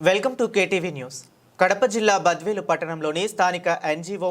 Welcome to KTV news. Kadapa జిల్లా బద్వేలు పట్టణంలోని స్థానిక ఎన్జీఓ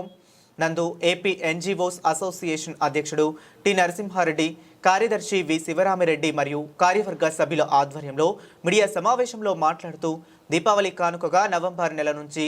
నందు ఏపీ ఎన్జీఓస్ అసోసియేషన్ అధ్యక్షుడు టి నరసింహారెడ్డి కార్యదర్శి వి శివరామిరెడ్డి మరియు కార్యవర్గ సభ్యుల ఆధ్వర్యంలో మీడియా సమావేశంలో మాట్లాడుతూ దీపావళి కానుకగా నవంబర్ నెల నుంచి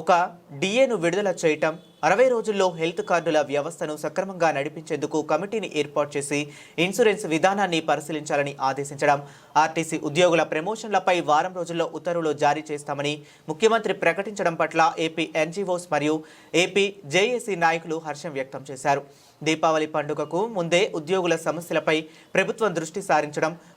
ఒక డిఏను విడుదల చేయటం అరవై రోజుల్లో హెల్త్ కార్డుల వ్యవస్థను సక్రమంగా నడిపించేందుకు కమిటీని ఏర్పాటు చేసి ఇన్సూరెన్స్ విధానాన్ని పరిశీలించాలని ఆదేశించడం. ఆర్టీసీ ఉద్యోగుల ప్రమోషన్లపై వారం రోజుల్లో ఉత్తర్వులు జారీ చేస్తామని ముఖ్యమంత్రి ప్రకటించడం పట్ల ఏపీ ఎన్జీఓస్ మరియు ఏపీ జేఏసీ నాయకులు హర్షం వ్యక్తం చేశారు. దీపావళి పండుగకు ముందే ఉద్యోగుల సమస్యలపై ప్రభుత్వం దృష్టి సారించడం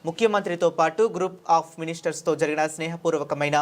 ముఖ్యమంత్రితో పాటు గ్రూప్ ఆఫ్ మినిస్టర్స్తో జరిగిన స్నేహపూర్వకమైన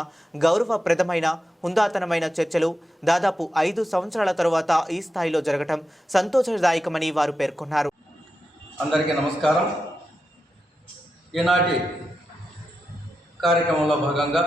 గౌరవప్రదమైన హుందాతనమైన చర్చలు దాదాపు ఐదు సంవత్సరాల తరువాత ఈ స్థాయిలో జరగటం సంతోషదాయకమని వారు పేర్కొన్నారు. అందరికీ నమస్కారం. ఈనాటి కార్యక్రమంలో భాగంగా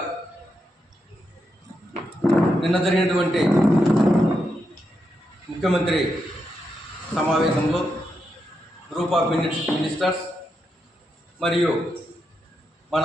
నిన్న జరిగినటువంటి ముఖ్యమంత్రి సమావేశంలో గ్రూప్ ఆఫ్ మిని మినిస్టర్స్ మరియు మన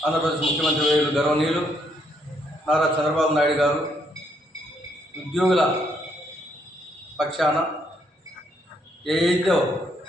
ఆంధ్రప్రదేశ్ ముఖ్యమంత్రి వర్యులు గౌరవనీయులు నారా చంద్రబాబు నాయుడు గారు ఉద్యోగుల పక్షాన ఏ అయితే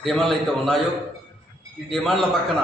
డిమాండ్లు అయితే ఉన్నాయో ఈ డిమాండ్ల పక్కన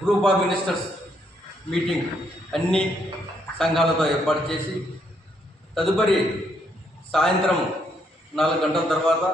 గ్రూప్ ఆఫ్ మినిస్టర్స్ మీటింగ్ అన్ని సంఘాలతో ఏర్పాటు చేసి తదుపరి సాయంత్రం నాలుగు గంటల తర్వాత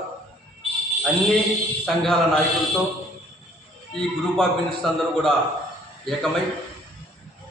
అన్ని సంఘాల నాయకులతో ఈ గ్రూప్ ఆఫ్ మినిస్టర్స్ అందరూ కూడా ఏకమై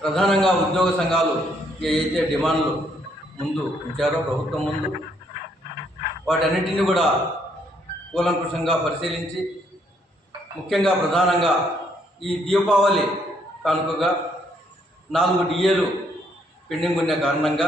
ప్రధానంగా ఉద్యోగ సంఘాలు ఏ డిమాండ్లు ముందు ఉంచారో ప్రభుత్వం ముందు వాటన్నిటిని కూడా కూలంకుషంగా పరిశీలించి ముఖ్యంగా ప్రధానంగా ఈ దీపావళి కానుకగా నాలుగు డిఏలు పెండింగ్ ఉన్న కారణంగా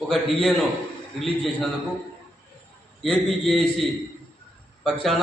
ఒక డిఏను రిలీజ్ చేసినందుకు ఏపీజేఏసీ పక్షాన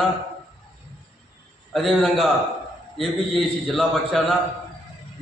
అదేవిధంగా ఏపీజేఏసీ జిల్లా పక్షాన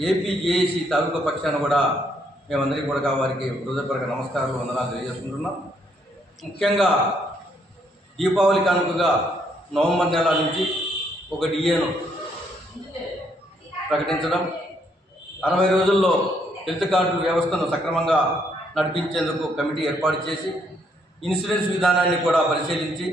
ఏపీజేఏసీ తాలూకా పక్షాన కూడా మేమందరికీ కూడా వారికి హృదయపూర్వక నమస్కారాలు వందనాలు తెలియజేసుకుంటున్నాం. ముఖ్యంగా దీపావళి కానుకగా నవంబర్ నెల నుంచి ఒక డిఏను ప్రకటించడం అరవై రోజుల్లో హెల్త్ కార్డు వ్యవస్థను సక్రమంగా నడిపించేందుకు కమిటీ ఏర్పాటు చేసి ఇన్సూరెన్స్ విధానాన్ని కూడా పరిశీలించి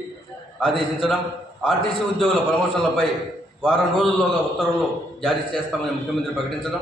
ఆదేశించడం ఆర్టీసీ ఉద్యోగుల ప్రమోషన్లపై వారం రోజుల్లోగా ఉత్తర్వులు జారీ చేస్తామని ముఖ్యమంత్రి ప్రకటించడం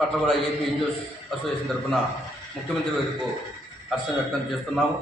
పట్ల కూడా ఏపీ ఇంజూస్ అసోసియేషన్ తరఫున ముఖ్యమంత్రి వైపు హర్షం వ్యక్తం చేస్తున్నాము.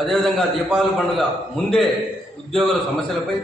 అదేవిధంగా దీపావళి పండుగ ముందే ఉద్యోగుల సమస్యలపై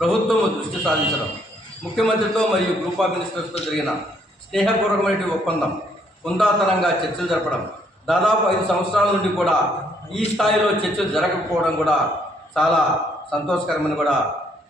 ప్రభుత్వం దృష్టి సాధించడం ముఖ్యమంత్రితో మరియు గ్రూప్ ఆఫ్ మినిస్టర్స్తో జరిగిన స్నేహపూర్వకమైన ఒప్పందం హుందాతనంగా చర్చలు జరపడం దాదాపు ఐదు సంవత్సరాల నుండి కూడా ఈ స్థాయిలో చర్చలు జరగకపోవడం కూడా చాలా సంతోషకరమని కూడా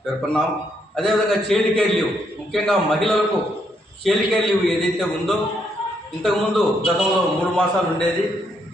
పేర్కొన్నాం. అదేవిధంగా చైల్డ్ కేర్ లీవ్ ముఖ్యంగా మహిళలకు చైల్డ్ కేర్ లీవ్ ఏదైతే ఉందో ఇంతకుముందు గతంలో మూడు మాసాలు ఉండేది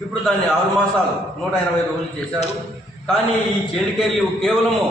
ఇప్పుడు దాన్ని ఆరు మాసాలు నూట ఎనభై రోజులు చేశారు. కానీ ఈ చైల్డ్ కేర్ లీవ్ కేవలము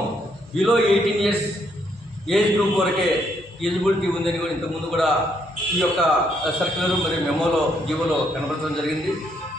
below eighteen years age group వరకే ఎలిజిబిలిటీ ఉందని కూడా ఇంతకుముందు కూడా ఈ యొక్క సర్క్యులర్ మరియు మెమోలో జీవోలో కనపడటం జరిగింది.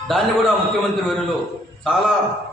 దాన్ని కూడా ముఖ్యమంత్రి వర్యులు చాలా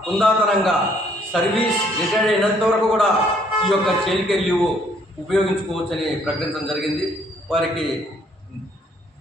ఉందాతనంగా సర్వీస్ రిటైర్డ్ అయినంత వరకు కూడా ఈ యొక్క చైల్డ్ కేర్ లీవ్ ఉపయోగించుకోవచ్చని ప్రకటించడం జరిగింది. వారికి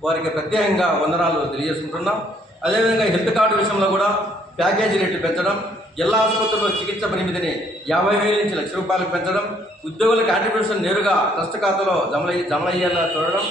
వారికి ప్రత్యేకంగా వందనాలు తెలియజేసుకుంటున్నాం. అదేవిధంగా హెల్త్ కార్డు విషయంలో కూడా ప్యాకేజీ రేట్లు పెంచడం జిల్లా ఆసుపత్రిలో చికిత్స పరిమితిని యాభై వేల నుంచి లక్ష రూపాయలకు పెంచడం ఉద్యోగుల కాంట్రిబ్యూషన్ నేరుగా ట్రస్ట్ ఖాతాలో జమ జమలయ్యేలా చూడడం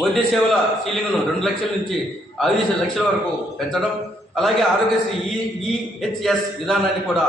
వైద్య సేవల సీలింగ్ను రెండు లక్షల నుంచి ఐదు లక్షల వరకు పెంచడం అలాగే ఆరోగ్యశ్రీ ఈ ఈహెచ్ఎస్ విధానాన్ని కూడా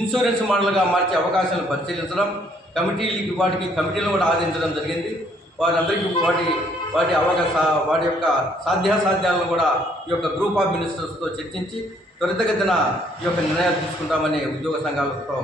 ఇన్సూరెన్స్ మోడల్గా మార్చే అవకాశాలను పరిశీలించడం కమిటీలకి వాటికి కమిటీలను కూడా ఆదించడం జరిగింది. వారందరికీ వాటి వాటి అవకాశ వాటి యొక్క సాధ్యాసాధ్యాలను కూడా ఈ యొక్క గ్రూప్ ఆఫ్ మినిస్టర్స్తో చర్చించి త్వరితగతిన ఈ యొక్క నిర్ణయాలు తీసుకుంటామని ఉద్యోగ సంఘాలతో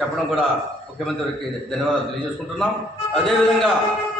చెప్పడం కూడా ముఖ్యమంత్రికి ధన్యవాదాలు తెలియజేసుకుంటున్నాం. అదేవిధంగా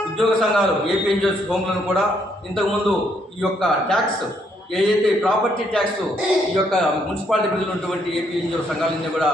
ఉద్యోగ సంఘాలు ఏపీ ఎన్జిఓస్ హోమ్లను కూడా ఇంతకుముందు ఈ యొక్క ట్యాక్స్ ఏదైతే ప్రాపర్టీ ట్యాక్స్ ఈ యొక్క మున్సిపాలిటీ ప్రజలు ఉన్నటువంటి ఏపీ ఎన్జిఓ సంఘాల నుంచి కూడా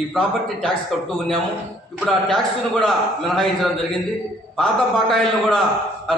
ఈ ప్రాపర్టీ ట్యాక్స్ కడుతూ ఉన్నాము. ఇప్పుడు ఆ ట్యాక్స్ను కూడా మినహాయించడం జరిగింది. పాత బకాయిలను కూడా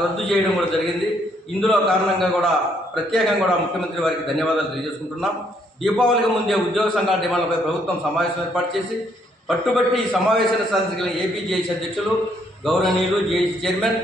రద్దు చేయడం కూడా జరిగింది. ఇందులో కారణంగా కూడా ప్రత్యేకంగా కూడా ముఖ్యమంత్రి వారికి ధన్యవాదాలు తెలియజేసుకుంటున్నాం. దీపావళికి ముందే ఉద్యోగ సంఘాల డిమాండ్లపై ప్రభుత్వం సమావేశం ఏర్పాటు చేసి పట్టుబట్టి ఈ సమావేశాన్ని సాధించగల ఏపీ జేఏసీ అధ్యక్షులు గౌరవనీయులు జేఏసీ చైర్మన్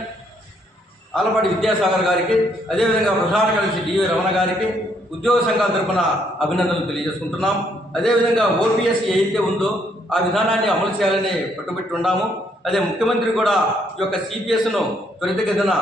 ఆలపాటి విద్యాసాగర్ గారికి అదేవిధంగా ప్రధాన కలిసి డివి రమణ గారికి ఉద్యోగ సంఘాల తరపున అభినందనలు తెలియజేసుకుంటున్నాం. అదేవిధంగా ఓపీఎస్ ఏదైతే ఉందో ఆ విధానాన్ని అమలు చేయాలని పట్టుబట్టి ఉన్నాము అదే ముఖ్యమంత్రి కూడా ఈ యొక్క సిపిఎస్ను త్వరితగతిన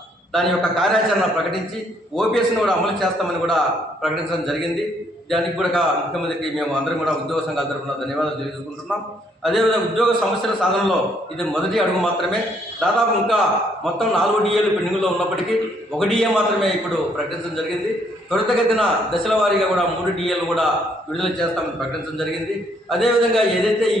దాని యొక్క కార్యాచరణ ప్రకటించి ఓపీఎస్ను కూడా అమలు చేస్తామని కూడా ప్రకటించడం జరిగింది. దానికి కూడా ముఖ్యమంత్రికి మేము అందరం కూడా ఉద్యోగ సంఘాల తరఫున ధన్యవాదాలు తెలియజేసుకుంటున్నాం. అదేవిధంగా ఉద్యోగ సమస్యల సాధనలో ఇది మొదటి అడుగు మాత్రమే. దాదాపు ఇంకా మొత్తం నాలుగు డిఏలు పెండింగ్లో ఉన్నప్పటికీ ఒక డిఏ మాత్రమే ఇప్పుడు ప్రకటించడం జరిగింది. త్వరితగతిన దశల వారీగా కూడా మూడు డిఏలు కూడా విడుదల చేస్తామని ప్రకటించడం జరిగింది. అదేవిధంగా ఏదైతే ఈ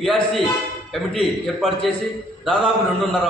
పిఆర్సీ కమిటీ ఏర్పాటు చేసి దాదాపు రెండున్నర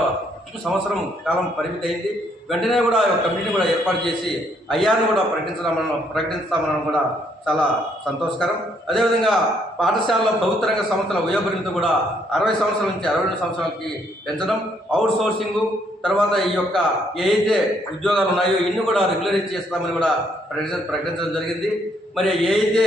సంవత్సరం కాలం పరిమితి అయింది వెంటనే కూడా కమిటీని కూడా ఏర్పాటు చేసి అయ్యాను కూడా ప్రకటించడం ప్రకటిస్తామనడం కూడా చాలా సంతోషకరం. అదేవిధంగా పాఠశాలలో ప్రభుత్వ రంగ సంస్థల వయోపరిమితి కూడా అరవై సంవత్సరాల నుంచి అరవై రెండు సంవత్సరాలకి పెంచడం అవుట్ సోర్సింగ్ తర్వాత ఈ యొక్క ఏదైతే ఉద్యోగాలు ఉన్నాయో ఇన్ని కూడా రెగ్యులరైజ్ చేస్తామని కూడా ప్రకటించ ప్రకటించడం జరిగింది. మరి ఏదైతే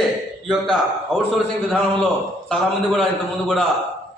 ఈ యొక్క అవుట్ సోర్సింగ్ విధానంలో చాలామంది కూడా ఇంతకుముందు కూడా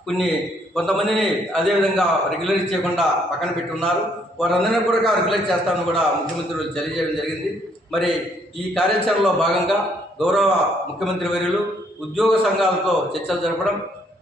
కొన్ని కొంతమందిని అదేవిధంగా రెగ్యులరైజ్ చేయకుండా పక్కన పెట్టి ఉన్నారు. వారందరినీ కూడా రిఫ్లెక్ట్ చేస్తామని కూడా ముఖ్యమంత్రులు తెలియజేయడం జరిగింది. మరి ఈ కార్యాచరణలో భాగంగా గౌరవ ముఖ్యమంత్రి వర్యులు ఉద్యోగ సంఘాలతో చర్చలు జరపడం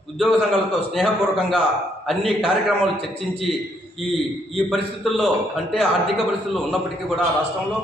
ఉద్యోగ సంఘాలతో స్నేహపూర్వకంగా అన్ని కార్యక్రమాలు చర్చించి ఈ ఈ పరిస్థితుల్లో అంటే ఆర్థిక పరిస్థితులు ఉన్నప్పటికీ కూడా రాష్ట్రంలో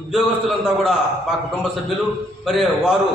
ఉద్యోగస్తులంతా కూడా మా కుటుంబ సభ్యులు మరి వారు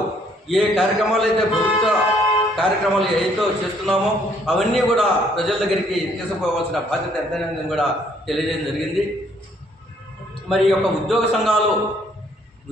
ఏ కార్యక్రమాలు అయితే ప్రభుత్వ కార్యక్రమాలు ఏదైతే చేస్తున్నామో అవన్నీ కూడా ప్రజల దగ్గరికి తీసుకుపోవాల్సిన బాధ్యత ఎంతైనా కూడా తెలియజేయడం జరిగింది. మరి ఈ యొక్క ఉద్యోగ సంఘాలు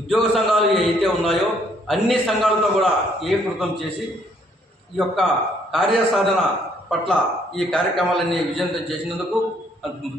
ఉద్యోగ సంఘాలు ఏవైతే ఉన్నాయో అన్ని సంఘాలతో కూడా ఏకృతం చేసి ఈ యొక్క కార్యసాధన పట్ల ఈ కార్యక్రమాలన్నీ విజయంతం చేసినందుకు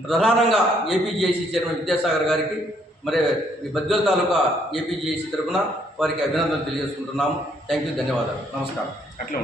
ప్రధానంగా ఏపీజేసీ చైర్మన్ విద్యాసాగర్ గారికి మరి ఈ బద్వేల్ తాలూకా ఏపీజేసీ తరఫున వారికి అభినందనలు తెలియజేసుకుంటున్నాము. థ్యాంక్ యూ ధన్యవాదాలు. నమస్కారం. అట్లా